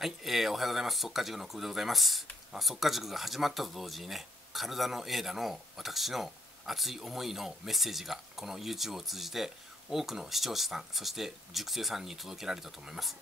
はい、えー、おはようございます。速稼塾の空でございます。まあ、速稼塾が始まったと同時にね、カルダのエーダの私の熱い思いのメッセージがこの YouTube を通じて多くの視聴者さん、そして塾生さんに届けられたと思います。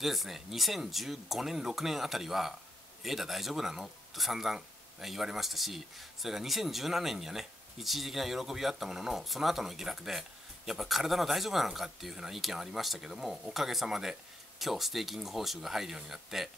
でですね、2015年、6年あたりは、エーダ大丈夫なの？と散々言われましたし、それが2017年にはね、一時的な喜びあったものの、その後の下落で、やっぱり体の大丈夫なのかっていうふうな意見ありましたけども、おかげさまで、今日ステーキング報酬が入るようになって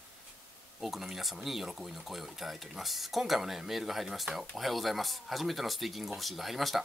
多くの皆様に喜びの声をいただいております。今回もねメールが入りましたよ。おはようございます。初めてのステーキング報酬が入りました。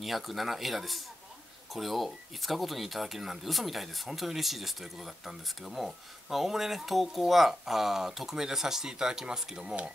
207 ADA です。これを5日ごとにいただけるなんて嘘みたいです。本当に嬉しいです。ということだったんですけどもおおむねね投稿はあ匿名でさせていただきますけども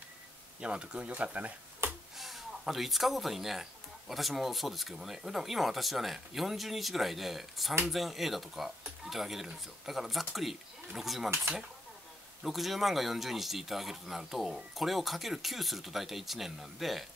大和くんよかったね。あと5日ごとにね私もそうですけどもね。今私はね40日ぐらいで 3000 ADA とかいただけてるんですよ。だからざっくり60万ですね。60万が40日でいただけるとなるとこれをかける9すると大体1年なんで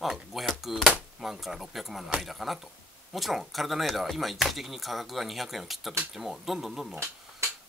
まあ500万から600万の間かなと。もちろん体の枝は今一時的に価格が200円を切ったといってもどんどんどんどん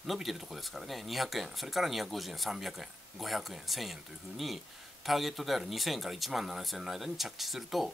伸びてるとこですからね。200円それから250円300円500円1000円というふうにターゲットである2000円から1万7000円の間に着地すると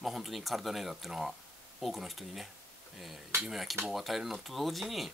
まあ本当に体の枝っていうのは多くの人にねえー、夢や希望を与えるのと同時に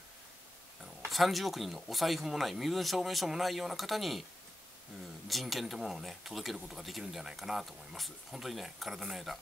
あの30億人のお財布もない身分証明書もないような方に、うん、人権というものをね届けることができるんではないかなと思います。本当にね体の枝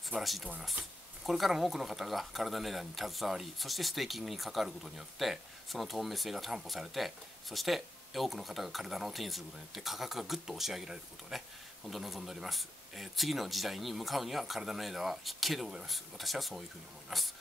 素晴らしいと思います。これからも多くの方が体の枝に携わりそしてステーキングに関わることによってその透明性が担保されてそして多くの方が体の手にすることによって価格がぐっと押し上げられることをね本当に望んでおります、えー、次の時代に向かうには体の枝は必見でございます。私はそういうふうに思います。